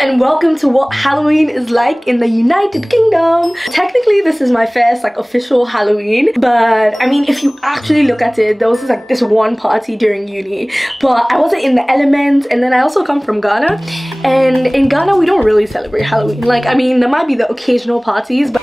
and welcome to what Halloween is like in the United Kingdom. Technically this is my first like official Halloween but I mean if you actually look at it there was like this one party during uni but I wasn't in the element and then I also come from Ghana and in Ghana we don't really celebrate Halloween like I mean there might be the occasional parties but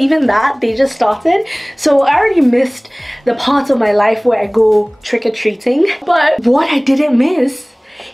even that they just started so I already missed the part of my life where I go trick-or-treating but what I didn't miss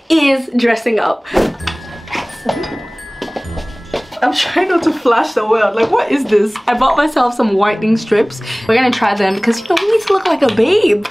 is dressing up I'm trying not to flash the world. Like, what is this? I bought myself some whitening strips. We're gonna try them because, you know, we need to look like a babe.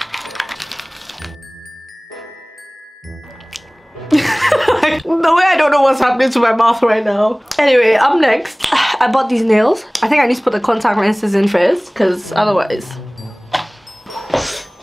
the way I don't know what's happening to my mouth right now. Anyway, up next, I bought these nails. I think I need to put the contact lenses in first because otherwise...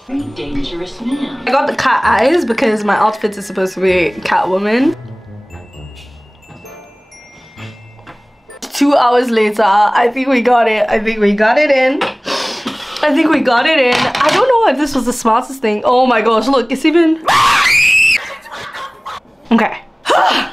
Very dangerous man. I got the cat eyes because my outfit is supposed to be Catwoman. Two hours later, I think we got it. I think we got it in. I think we got it in. I don't know if this was the smartest thing. Oh my gosh, look, it's even... Okay.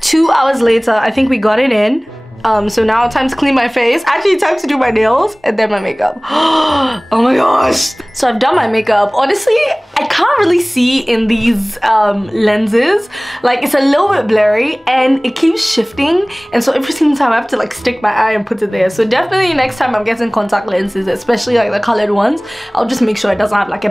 Two hours later, I think we got it in. Um, so now time to clean my face. Actually, time to do my nails and then my makeup. oh my gosh. So I've done my makeup. Honestly, I can't really see in these um, lenses. Like it's a little bit blurry and it keeps shifting. And so every single time I have to like stick my eye and put it there. So definitely next time I'm getting contact lenses, especially like the colored ones, I'll just make sure it doesn't have like a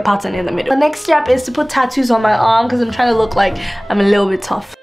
pattern in the middle. The next step is to put tattoos on my arm because I'm trying to look like I'm a little bit tough.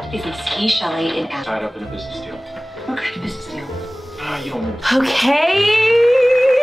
That is a ski chalet in Athens. Tied up in a business deal. What kind of business deal? Ah, you don't move. Okay.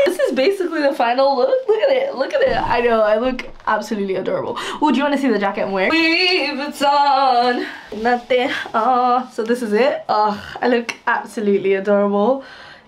This is basically the final look. Look at it. Look at it. I know. I look absolutely adorable. Oh, do you want to see the jacket I'm wearing? Louis Vuitton. Nothing. Oh, so this is it. Oh, I look absolutely adorable.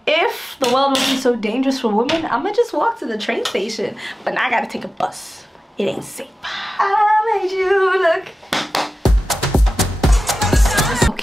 If the world wasn't so dangerous for women, I'ma just walk to the train station. But now I gotta take a bus. It ain't safe. I made you look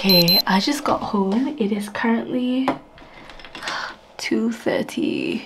Okay, I just got home. It is currently 2.30,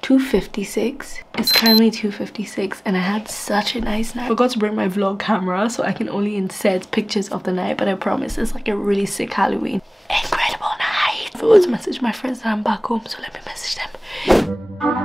2.56. It's currently 2.56 and I had such a nice night. I forgot to bring my vlog camera so I can only insert pictures of the night but I promise it's like a really sick Halloween. Incredible night! I forgot to message my friends that I'm back home so let me message them.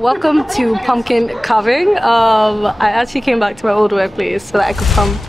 Welcome to pumpkin carving. Um, I actually came back to my old workplace so that I could pump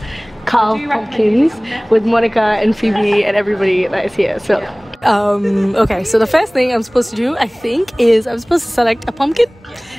carve pumpkins with Monica and Phoebe and everybody that is here. So, um, okay, so the first thing I'm supposed to do, I think, is I'm supposed to select a pumpkin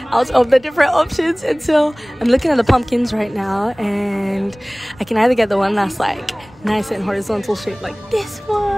out of the different options. And so I'm looking at the pumpkins right now, and I can either get the one that's like nice and horizontal shape, like this one.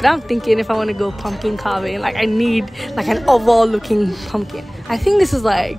But I'm thinking if I want to go pumpkin carving, like I need like an oval looking pumpkin. I think this is like,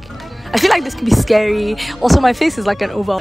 I feel like this could be scary. Also, my face is like an oval.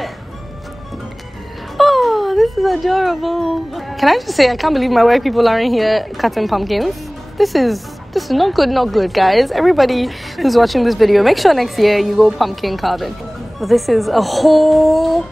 Oh, this is adorable. Can I just say, I can't believe my white people are in here cutting pumpkins. This is this is not good, not good, guys. Everybody who's watching this video, make sure next year you go pumpkin carving. This is a whole,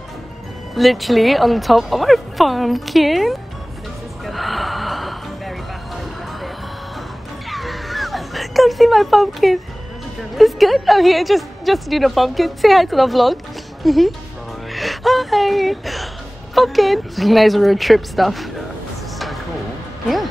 literally on the top of my pumpkin. See my pumpkin. It's good. I'm here just just to do the pumpkin. Say hi to the vlog. Mm -hmm. Hi. Pumpkin. Nice road trip stuff. Yeah. Yeah.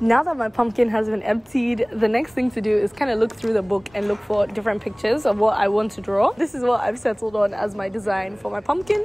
Now that my pumpkin has been emptied, the next thing to do is kind of look through the book and look for different pictures of what I want to draw. This is what I've settled on as my design for my pumpkin.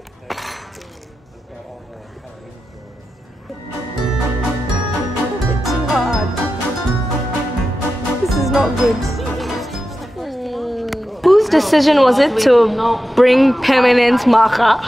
Whose decision was it to bring permanent marker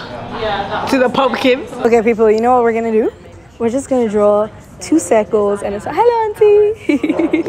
to the pumpkin? Okay, people, you know what we're gonna do? We're just gonna draw two circles and it's like, hello auntie.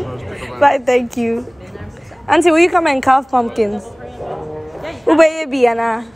Bye, thank you. Auntie, will you come and carve pumpkins? Ube be Anna.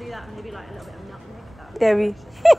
Debbie.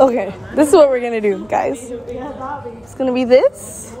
okay, this is what we're gonna do, guys. It's gonna be this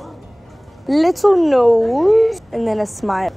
little nose and then a smile.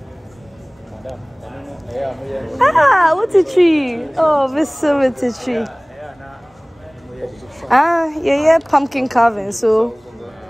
Ah, what's a tree? Oh, this is a tree. Ah, yeah, yeah, pumpkin carving. So,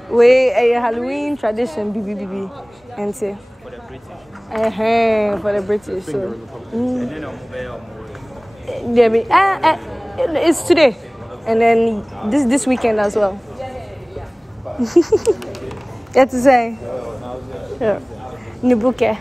we a Halloween tradition, BB BB, and say. Uh-huh, for the British. So, mm. yeah, me. Ah, ah, it's today, and then this this weekend as well. yeah, to say. Yeah. Nubuke.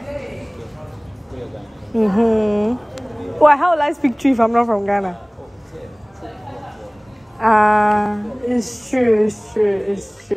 Mm-hmm. Why, how will I speak true if I'm not from Ghana? Ah, uh, it's true, it's true, it's true.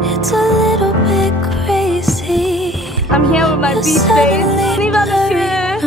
It's a little bit crazy. I'm here with my beef face. Leave out the chair.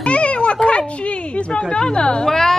Hey, what country? He's from Ghana. Wow,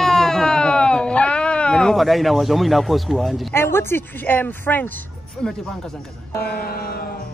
wow. And what's it, um, French?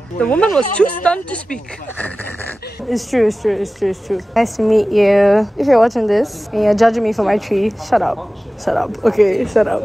The woman was too stunned to speak. it's true, it's true, it's true, it's true. Nice to meet you. If you're watching this and you're judging me for my tree, shut up. Shut up. Okay, shut up.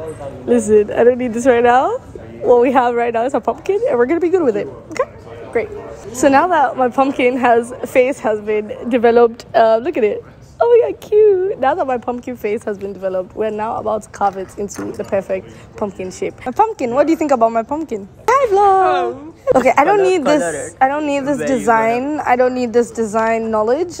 Listen, I don't need this right now. What we have right now is a pumpkin and we're gonna be good with it. Okay? Great. So now that my pumpkin has face has been developed, uh, look at it. Oh my god, cute! Now that my pumpkin face has been developed, we're now about to carve it into the perfect pumpkin shape. My pumpkin, what do you think about my pumpkin? Hi vlog! Okay, I don't need this I don't need this design. I don't need this design knowledge.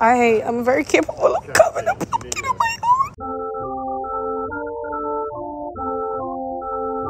I am very capable of carving a pumpkin on my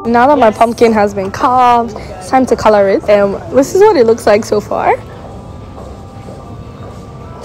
own. Now that my pumpkin has been carved, it's time to color it. Um, this is what it looks like so far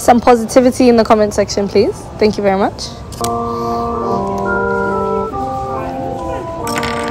some positivity in the comment section, please. Thank you very much.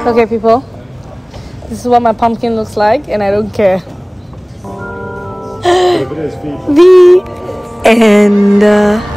Okay, people. This is what my pumpkin looks like, and I don't care. the end.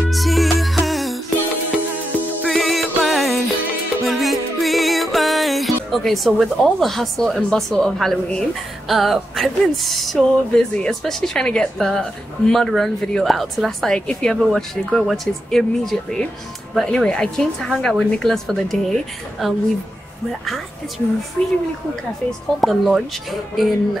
So with all the hustle and bustle of Halloween, uh, I've been so busy, especially trying to get the mud run video out. So that's like, if you ever watched it, go watch it immediately. But anyway, I came to hang out with Nicolas for the day. Um, we've we're at this really really cool cafe. It's called the Lodge in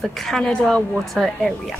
the Canada Water area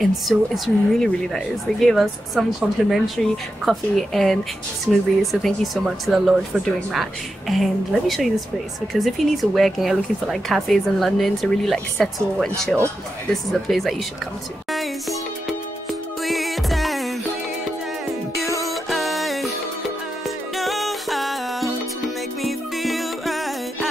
and so it's really really nice. They gave us some complimentary coffee and smoothies. So thank you so much to the lord for doing that. And let me show you this place because if you need to work and you're looking for like cafes in london to really like settle and chill this is the place that you should come to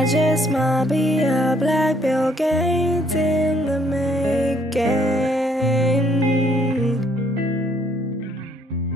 I just might be a black Bill Gates in the making.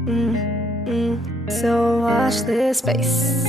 Mm, mm. So watch this space.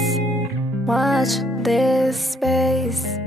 Watch this space.